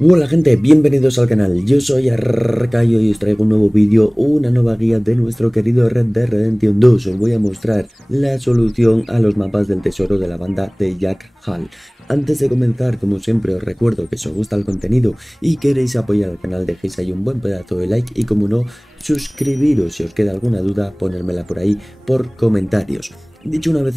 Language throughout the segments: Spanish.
Hola gente, bienvenidos al canal, yo soy Arcayo y os traigo un nuevo vídeo, una nueva guía de nuestro querido Red Dead Redemption 2 Os voy a mostrar la solución a los mapas del tesoro de la banda de Jack Hall Antes de comenzar, como siempre os recuerdo que si os gusta el contenido y queréis apoyar al canal dejéis ahí un buen pedazo de like Y como no, suscribiros. Si os queda alguna duda, ponérmela por ahí por comentarios. Dicho una vez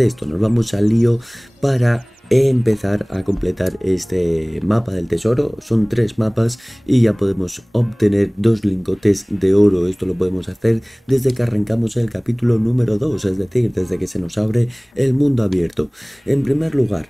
esto, nos vamos al lío para empezar a completar este mapa del tesoro. Son tres mapas y ya podemos obtener dos lingotes de oro. Esto lo podemos hacer desde que arrancamos el capítulo número 2, es decir, desde que se nos abre el mundo abierto. En primer lugar,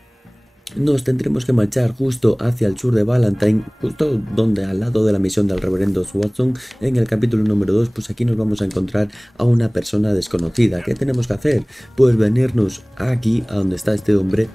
nos tendremos que marchar justo hacia el sur de Valentine, justo donde al lado de la misión del reverendo Watson, en el capítulo número 2, pues aquí nos vamos a encontrar a una persona desconocida. ¿Qué tenemos que hacer? Pues venirnos aquí, a donde está este hombre,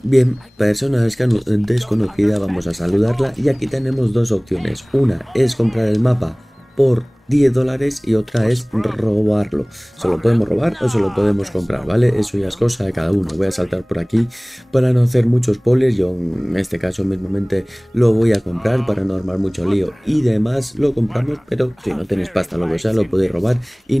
Bien, persona desconocida, vamos a saludarla y aquí tenemos dos opciones. Una es comprar el mapa por 10 dólares y otra es robarlo. Se lo podemos robar o se lo podemos comprar, ¿vale? Eso ya es cosa de cada uno. Voy a saltar por aquí para no hacer muchos poles. Yo en este caso mismamente lo voy a comprar para no armar mucho lío y demás lo compramos, pero si no tenéis pasta lo que sea lo podéis robar y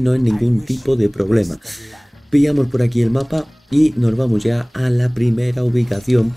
no hay ningún tipo de problema. Pillamos por aquí el mapa y nos vamos ya a la primera ubicación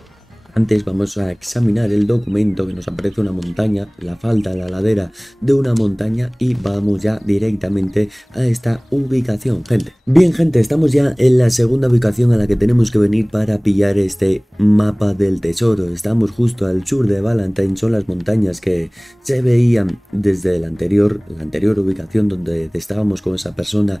antes vamos a examinar el documento que nos aparece una montaña, la falda, la ladera de una montaña y vamos ya directamente a esta ubicación, gente. Bien, gente, estamos ya en la segunda ubicación a la que tenemos que venir para pillar este mapa del tesoro. Estamos justo al sur de Valentine, son las montañas que se veían desde el anterior, la anterior ubicación donde estábamos con esa persona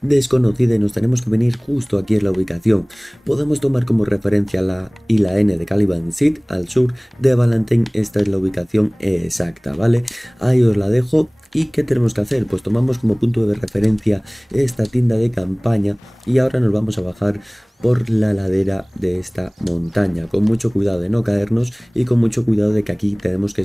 desconocida y nos tenemos que venir justo aquí en la ubicación. Podemos tomar como referencia la I la N de Caliban al sur de Valentine. Esta es la ubicación exacta, ¿vale? Ahí os la dejo. ¿Y qué tenemos que hacer? Pues tomamos como punto de referencia esta tienda de campaña y ahora nos vamos a bajar por la ladera de esta montaña con mucho cuidado de no caernos y con mucho cuidado de que aquí tenemos que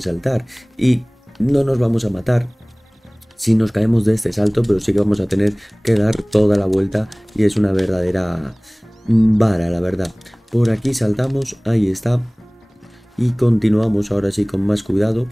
saltar y no nos vamos a matar si nos caemos de este salto pero sí que vamos a tener que dar toda la vuelta y es una verdadera vara la verdad por aquí saltamos ahí está y continuamos ahora sí con más cuidado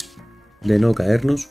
de no caernos.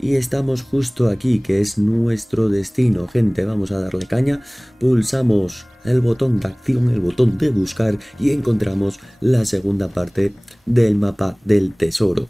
Y estamos justo aquí, que es nuestro destino, gente. Vamos a darle caña. Pulsamos el botón de acción, el botón de buscar y encontramos la segunda parte del mapa del tesoro.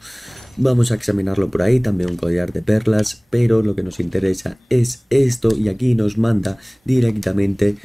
Vamos a examinarlo por ahí, también un collar de perlas, pero lo que nos interesa es esto y aquí nos manda directamente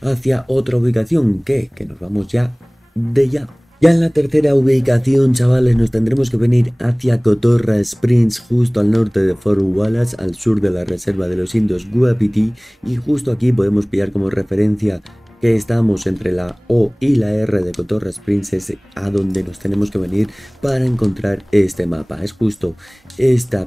hacia otra ubicación, que, que nos vamos ya de ya. Ya en la tercera ubicación, chavales, nos tendremos que venir hacia Cotorra Springs, justo al norte de Fort Wallace, al sur de la reserva de los indios Guapiti, y justo aquí podemos pillar como referencia que estamos entre la O y la R de Cotorra Springs, es a donde nos tenemos que venir para encontrar este mapa. Es justo esta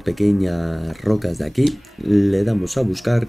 pequeña rocas de aquí, le damos a buscar,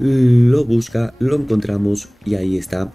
lo busca, lo encontramos y ahí está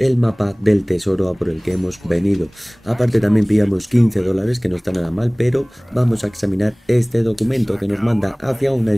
el mapa del tesoro por el que hemos venido. Aparte también pillamos 15 dólares, que no está nada mal, pero vamos a examinar este documento que nos manda hacia una,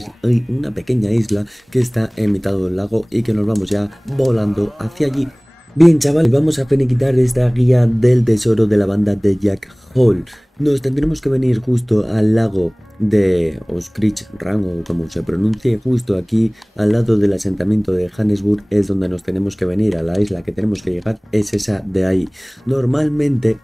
una pequeña isla que está en mitad del lago y que nos vamos ya volando hacia allí. Bien chavales, vamos a finiquitar esta guía del tesoro de la banda de Jack Hall. Nos tendremos que venir justo al lago de Oskrich Rang o como se pronuncie, justo aquí al lado del asentamiento de Hannesburg es donde nos tenemos que venir, a la isla que tenemos que llegar es esa de ahí. Normalmente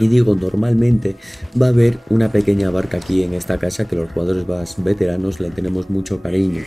y digo normalmente va a haber una pequeña barca aquí en esta casa que los jugadores más veteranos le tenemos mucho cariño.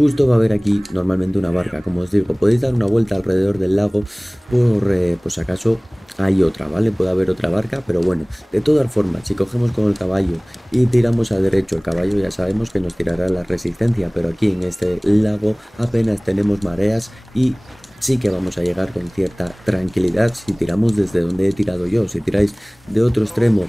Justo va a haber aquí normalmente una barca, como os digo, podéis dar una vuelta alrededor del lago por, eh, pues acaso hay otra, ¿vale? Puede haber otra barca, pero bueno, de todas formas, si cogemos con el caballo y tiramos a derecho el caballo, ya sabemos que nos tirará la resistencia, pero aquí en este lago apenas tenemos mareas y sí que vamos a llegar con cierta tranquilidad si tiramos desde donde he tirado yo. Si tiráis de otro extremo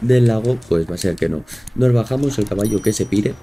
del lago, pues va a ser que no. Nos bajamos el caballo que se pire.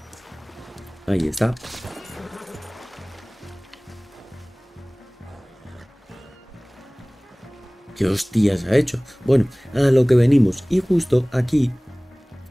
Ahí está. ¿Qué hostias ha hecho? Bueno, a lo que venimos. Y justo aquí,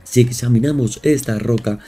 si examinamos esta roca,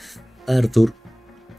Arthur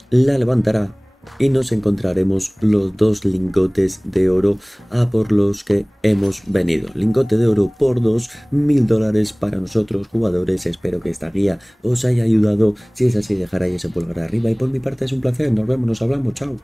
la levantará y nos encontraremos los dos lingotes de oro a por los que hemos venido. Lingote de oro por dos mil dólares para nosotros jugadores. Espero que esta guía os haya ayudado. Si es así, dejar ahí ese pulgar arriba y por mi parte es un placer. Nos vemos, nos hablamos. Chao.